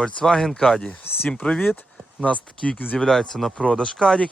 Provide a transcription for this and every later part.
Volkswagen Caddy. Всім привіт! У нас такий з'являється на продаж Caddy.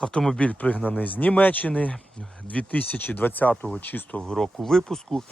Автомобіль пригнаний з Німеччини 2020 чистого року випуску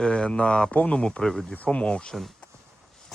е, на повному приводі 4Motion.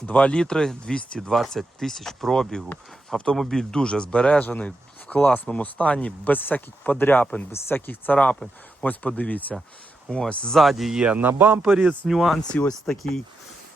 2 літри 220 тисяч пробігу. Автомобіль дуже збережений, в класному стані, без всяких подряпин, без всяких царапин. Ось подивіться. Ось ззаді є на бампері з нюансів ось такий.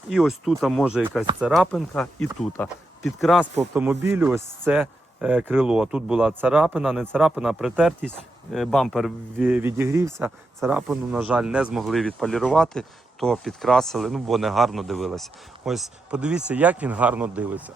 І ось тут може якась царапинка, і тут. Підкрас по автомобілю, ось це е, крило. Тут була царапина, не царапина, а притертість. Е, Бампер відігрівся. Царапину, на жаль, не змогли відполірувати, то підкрасили, ну бо не гарно дивилося. Ось подивіться, як він гарно дивиться.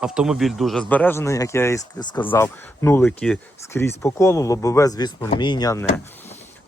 Автомобіль дуже збережений, як я і сказав. Нулики скрізь по колу, лобове, звісно, міняне.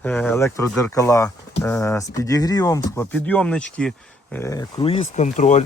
Е, Електродзеркала е, з підігрівом, склопідйомнички, е, круїз-контроль,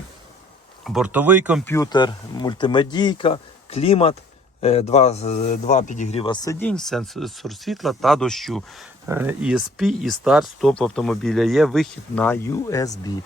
бортовий комп'ютер, мультимедійка, клімат, е, два, два підігріва сидінь, сенсор світла та дощу. Е, ESP і старт стоп автомобіля. Є вихід на USB.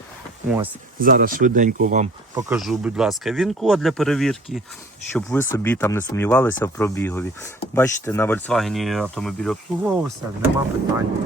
Ось зараз швиденько вам покажу, будь ласка, він-код для перевірки, щоб ви собі там не сумнівалися в пробігові. Бачите, на Volkswagen автомобіль обслуговувався, нема питань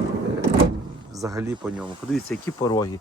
взагалі по ньому. Подивіться, які пороги.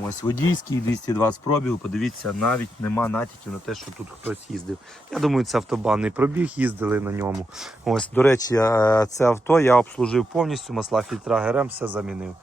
Ось водійський 220 пробігу, подивіться, навіть нема натяків на те, що тут хтось їздив. Я думаю, це автобанний пробіг, їздили на ньому. Ось, до речі, е, це авто я обслужив повністю, масла фільтра ГРМ, все замінив.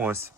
Ось.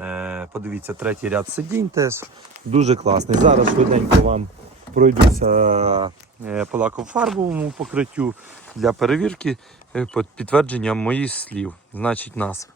Е, Подивіться, третій ряд сидінь теж дуже класний. Зараз швиденько вам пройдуся е, по лакофарбовому покриттю для перевірки під підтвердженням моїх слів. Значить, нас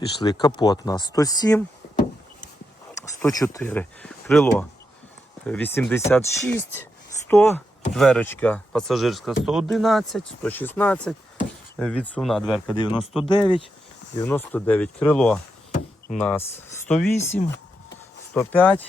пішли капот на 107, 104, крило 86, 100, дверочка пасажирська 111, 116, е, відсувна дверка 99, 99, крило у нас 108, 105,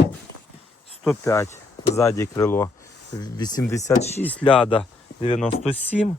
105, ззаді крило 86, ляда 97,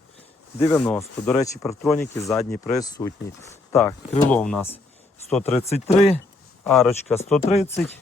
90. До речі, партроніки задні присутні. Так, крило у нас 133, арочка 130,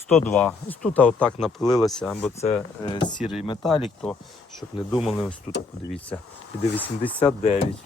102. Ось тут отак напилилося, бо це е, сірий металік, то щоб не думали, ось тут подивіться. Іде 89,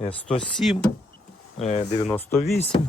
е, 107, е, 98,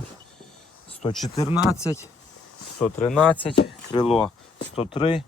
114, 113, крило 103,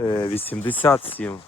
е, 87.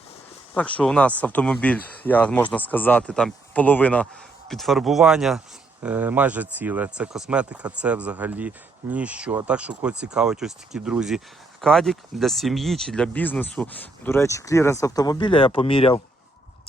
Так що у нас автомобіль, я можна сказати, там половина підфарбування е, майже ціле. Це косметика, це взагалі ніщо. Так що кого цікавить ось такі друзі. Кадік для сім'ї чи для бізнесу. До речі, кліренс автомобіля я поміряв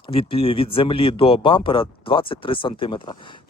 від, від землі до бампера 23 см.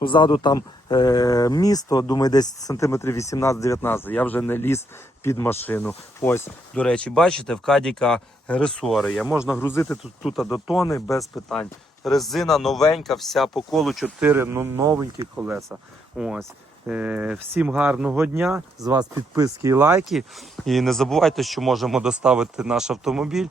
Ну, ззаду там е, місто, думаю, десь сантиметрів 18-19. Я вже не ліз під машину. Ось, до речі, бачите, в Кадіка ресори є. Можна грузити тут, тут до тони без питань. Резина новенька, вся по колу 4 ну, новенькі колеса. Ось. Е, Всім гарного дня. З вас підписки і лайки. І не забувайте, що можемо доставити наш автомобіль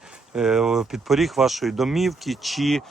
е, під поріг вашої домівки чи,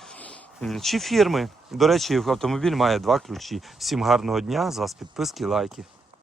чи фірми. До речі, автомобіль має два ключі. Всім гарного дня. З вас підписки і лайки.